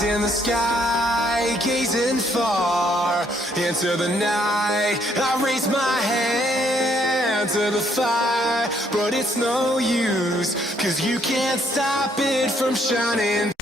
Eyes in the sky, gazing far into the night. I raise my hand to the fire, but it's no use, cause you can't stop it from shining.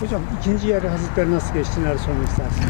Hocam ikinci yarı hazırlıkları nasıl geçti? Neler sormak istersiniz?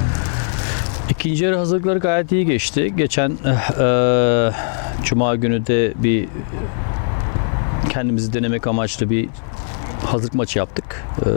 İkinci yarı hazırlıkları gayet iyi geçti. Geçen eee, Cuma günü de bir kendimizi denemek amaçlı bir hazırlık maçı yaptık. Eee,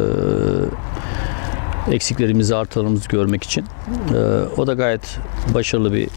eksiklerimizi, artılarımızı görmek için. Eee, o da gayet başarılı bir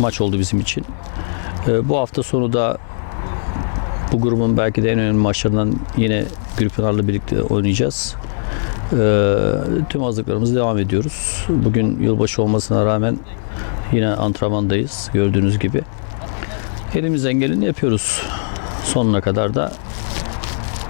maç oldu bizim için. Eee, bu hafta sonu da bu grubun belki de en önemli maçlarından yine Gülpınar'la birlikte oynayacağız. Ee, tüm hazırlıklarımızı devam ediyoruz. Bugün yılbaşı olmasına rağmen yine antrenmandayız gördüğünüz gibi. Elimizden geleni yapıyoruz. Sonuna kadar da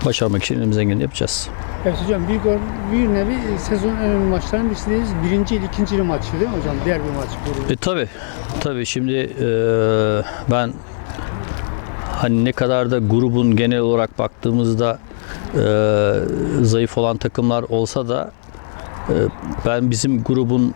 başarmak için elimizden geleni yapacağız. Evet hocam bir, bir nevi sezonun en önemli maçlarının birisiyiz. Birinci il, ikinci maçı değil mi hocam? Diğer bir maç grubu. E tabi tabi şimdi e, ben hani ne kadar da grubun genel olarak baktığımızda e, zayıf olan takımlar olsa da e, ben bizim grubun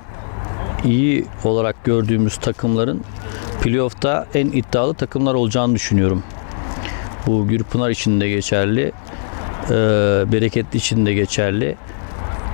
iyi olarak gördüğümüz takımların playoff'ta en iddialı takımlar olacağını düşünüyorum. Bu Gürpınar için de geçerli. E, Bereketli için de geçerli.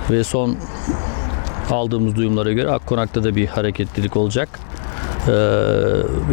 Ve son aldığımız duyumlara göre Akkonak'ta da bir hareketlilik olacak. Ee,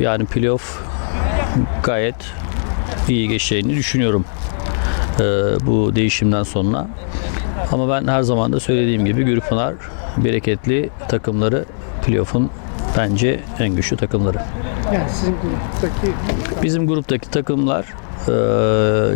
yani playoff gayet iyi geçeceğini düşünüyorum ee, bu değişimden sonra. Ama ben her zaman da söylediğim gibi Gürpınar bereketli takımları playoff'un bence en güçlü takımları. Yani sizin gruptaki Bizim gruptaki takımlar e,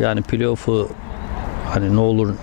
yani playoff'u hani ne olur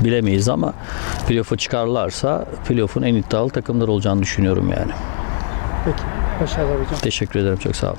bilemeyiz ama playoff'a çıkarlarsa playoff'un en iddialı takımlar olacağını düşünüyorum yani. peki başarılar hocam. Teşekkür ederim çok sağ olun.